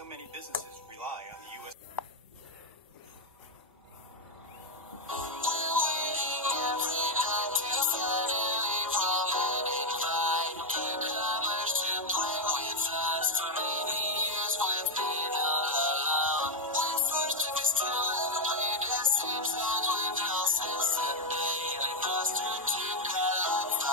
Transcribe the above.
so many businesses rely on the